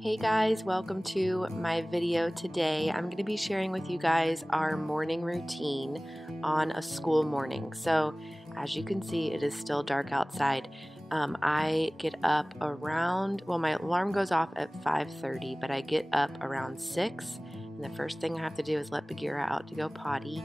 Hey guys, welcome to my video today. I'm going to be sharing with you guys our morning routine on a school morning. So, as you can see, it is still dark outside. Um, I get up around, well, my alarm goes off at 5.30, but I get up around 6, and the first thing I have to do is let Bagheera out to go potty.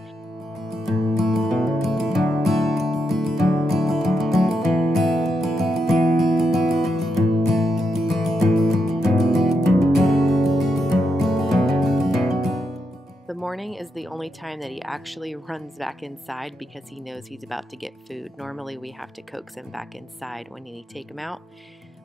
The only time that he actually runs back inside because he knows he's about to get food. Normally, we have to coax him back inside when we take him out.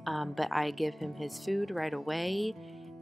Um, but I give him his food right away,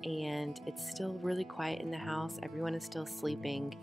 and it's still really quiet in the house. Everyone is still sleeping,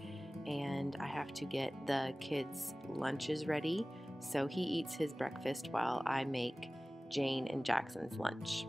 and I have to get the kids' lunches ready. So he eats his breakfast while I make Jane and Jackson's lunch.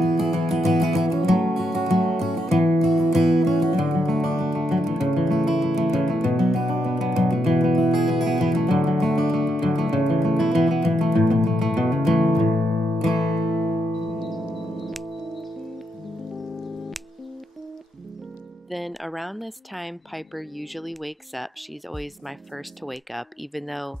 Around this time, Piper usually wakes up. She's always my first to wake up, even though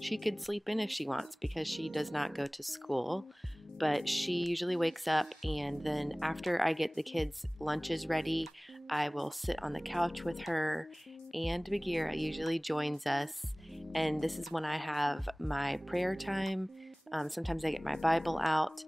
she could sleep in if she wants because she does not go to school. But she usually wakes up, and then after I get the kids' lunches ready, I will sit on the couch with her, and Bagheera usually joins us. And this is when I have my prayer time. Um, sometimes I get my Bible out.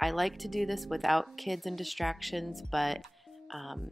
I like to do this without kids and distractions, but um,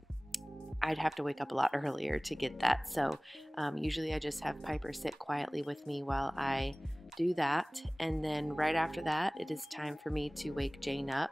I'd have to wake up a lot earlier to get that. So um, usually I just have Piper sit quietly with me while I do that. And then right after that, it is time for me to wake Jane up.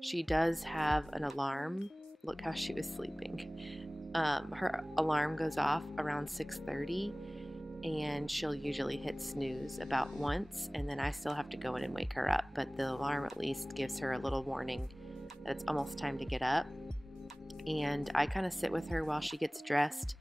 She does have an alarm. Look how she was sleeping. Um, her alarm goes off around 6:30, and she'll usually hit snooze about once, and then I still have to go in and wake her up. But the alarm at least gives her a little warning that it's almost time to get up and I kind of sit with her while she gets dressed.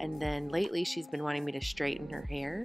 And then lately, she's been wanting me to straighten her hair.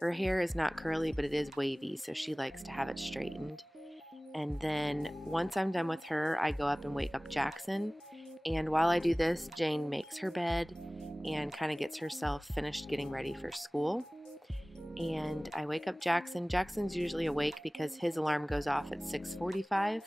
Her hair is not curly, but it is wavy, so she likes to have it straightened. And then once I'm done with her, I go up and wake up Jackson. And while I do this, Jane makes her bed and kind of gets herself finished getting ready for school. And I wake up Jackson. Jackson's usually awake because his alarm goes off at 6:45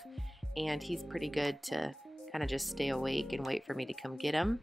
and he's pretty good to kind of just stay awake and wait for me to come get him.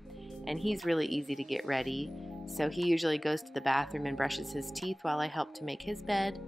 And he's really easy to get ready. So he usually goes to the bathroom and brushes his teeth while I help to make his bed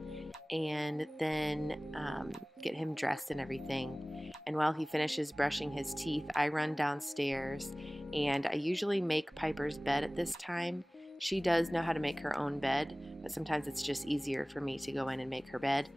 and then um, get him dressed and everything. And while he finishes brushing his teeth, I run downstairs and I usually make Piper's bed at this time. She does know how to make her own bed, but sometimes it's just easier for me to go in and make her bed.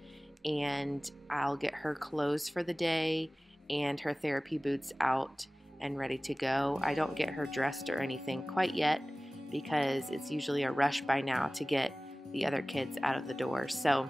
And I'll get her clothes for the day and her therapy boots out and ready to go. I don't get her dressed or anything quite yet because it's usually a rush by now to get the other kids out of the door. So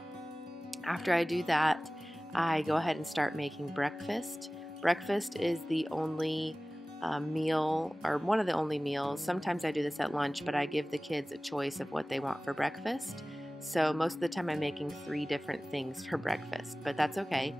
after I do that, I go ahead and start making breakfast. Breakfast is the only uh, meal, or one of the only meals. Sometimes I do this at lunch, but I give the kids a choice of what they want for breakfast. So most of the time, I'm making three different things for breakfast, but that's okay.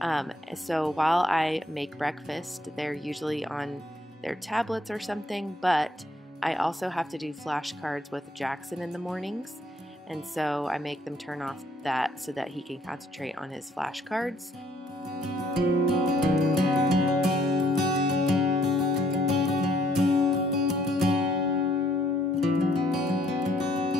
Um, so while I make breakfast, they're usually on their tablets or something, but I also have to do flashcards with Jackson in the mornings. And so I make them turn off that so that he can concentrate on his flashcards.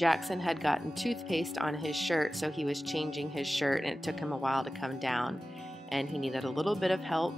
Jackson had gotten toothpaste on his shirt, so he was changing his shirt, and it took him a while to come down, and he needed a little bit of help.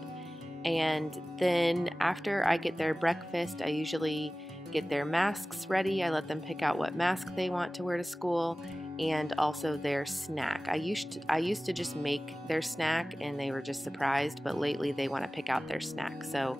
And then after I get their breakfast, I usually get their masks ready. I let them pick out what mask they want to wear to school and also their snack. I used to, I used to just make their snack and they were just surprised, but lately they want to pick out their snack. So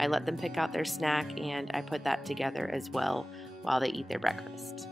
I let them pick out their snack and I put that together as well while they eat their breakfast.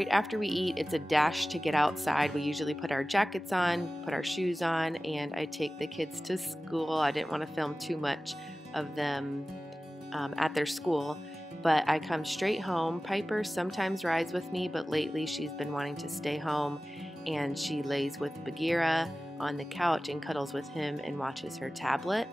Right after we eat, it's a dash to get outside. We usually put our jackets on, put our shoes on, and I take the kids to school. I didn't want to film too much of them um, at their school, but I come straight home. Piper sometimes rides with me, but lately she's been wanting to stay home and she lays with Bagheera on the couch and cuddles with him and watches her tablet.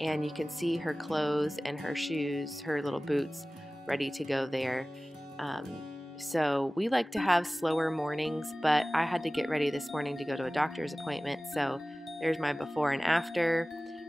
And you can see her clothes and her shoes, her little boots, ready to go there. Um, so we like to have slower mornings, but I had to get ready this morning to go to a doctor's appointment. So there's my before and after.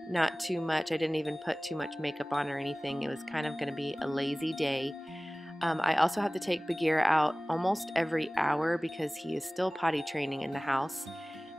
Not too much. I didn't even put too much makeup on or anything. It was kind of going to be a lazy day. Um, I also have to take Bagheera out almost every hour because he is still potty training in the house.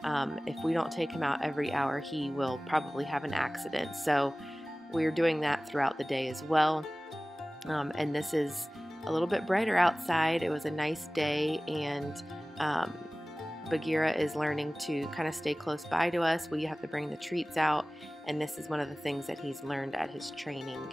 Um, if we don't take him out every hour, he will probably have an accident. So we're doing that throughout the day as well. Um, and this is a little bit brighter outside. It was a nice day, and um, Bagheera is learning to kind of stay close by to us. We have to bring the treats out, and this is one of the things that he's learned at his training.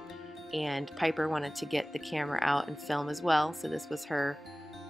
And Piper wanted to get the camera out and film as well, so this was her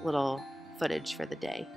little footage for the day.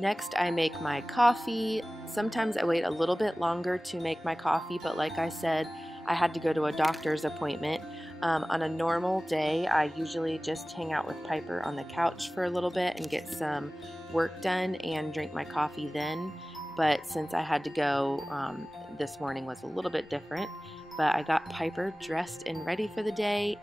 Next, I make my coffee. Sometimes I wait a little bit longer to make my coffee, but like I said, I had to go to a doctor's appointment. Um, on a normal day, I usually just hang out with Piper on the couch for a little bit and get some work done and drink my coffee then. But since I had to go, um, this morning was a little bit different. But I got Piper dressed and ready for the day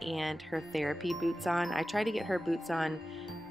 and her therapy boots on. I try to get her boots on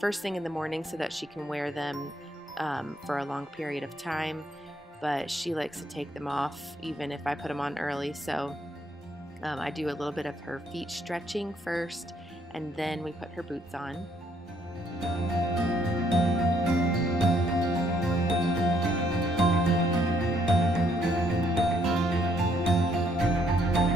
first thing in the morning so that she can wear them um, for a long period of time, but she likes to take them off even if I put them on early. So um, I do a little bit of her feet stretching first, and then we put her boots on.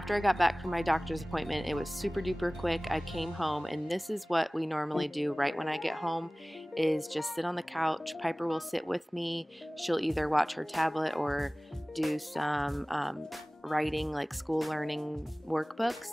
After I got back from my doctor's appointment, it was super duper quick. I came home and this is what we normally do right when I get home is just sit on the couch. Piper will sit with me. She'll either watch her tablet or do some um, writing like school learning workbooks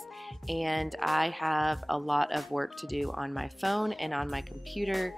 and I have a lot of work to do on my phone and on my computer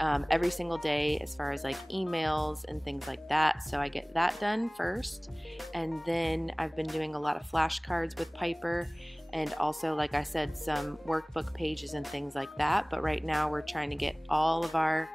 um, every single day as far as like emails and things like that. So I get that done first. And then I've been doing a lot of flashcards with Piper and also, like I said, some workbook pages and things like that. But right now, we're trying to get all of our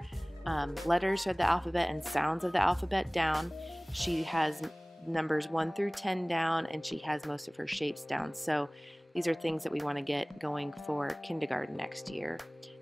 um, letters of the alphabet and sounds of the alphabet down. She has numbers 1 through 10 down and she has most of her shapes down. So these are things that we want to get going for kindergarten next year.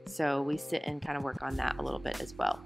So we sit and kind of work on that a little bit as well.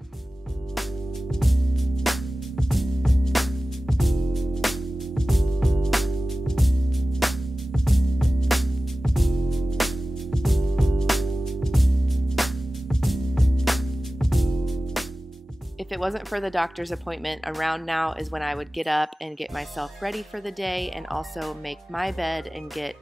If it wasn't for the doctor's appointment, around now is when I would get up and get myself ready for the day and also make my bed and get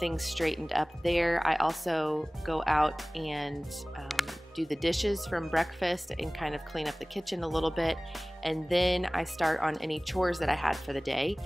things straightened up there. I also go out and um, do the dishes from breakfast and kind of clean up the kitchen a little bit. And then I start on any chores that I had for the day.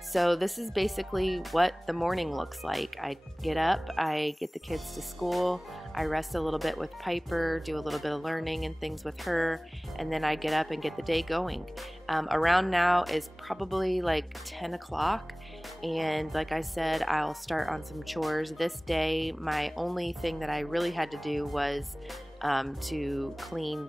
So, this is basically what the morning looks like. I get up, I get the kids to school, I rest a little bit with Piper, do a little bit of learning and things with her, and then I get up and get the day going. Um, around now is probably like 10 o'clock, And like I said, I'll start on some chores. This day, my only thing that I really had to do was um, to clean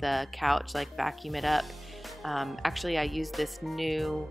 the couch, like vacuum it up. Um, actually, I used this new,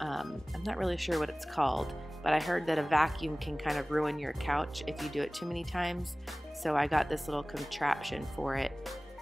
um, I'm not really sure what it's called, but I heard that a vacuum can kind of ruin your couch if you do it too many times. So I got this little contraption for it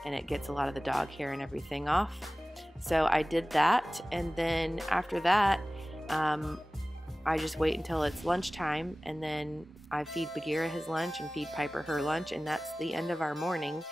and it gets a lot of the dog hair and everything off. So I did that, and then after that, um, I just wait until it's lunchtime, and then I feed Bagheera his lunch and feed Piper her lunch, and that's the end of our morning.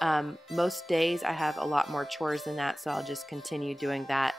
Um, most days I have a lot more chores than that, so I'll just continue doing that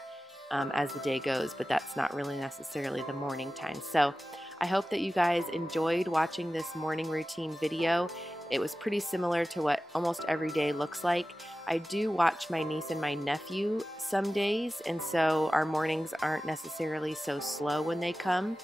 um, as the day goes, but that's not really necessarily the morning time. So I hope that you guys enjoyed watching this morning routine video. It was pretty similar to what almost every day looks like. I do watch my niece and my nephew some days, and so our mornings aren't necessarily so slow when they come.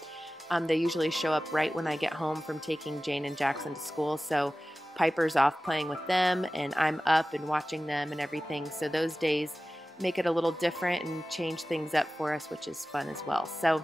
Um, they usually show up right when I get home from taking Jane and Jackson to school, so Piper's off playing with them, and I'm up and watching them and everything. So those days make it a little different and change things up for us, which is fun as well. So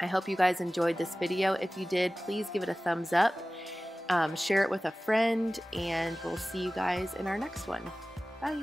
I hope you guys enjoyed this video. If you did, please give it a thumbs up um, share it with a friend, and we'll see you guys in our next one. Bye.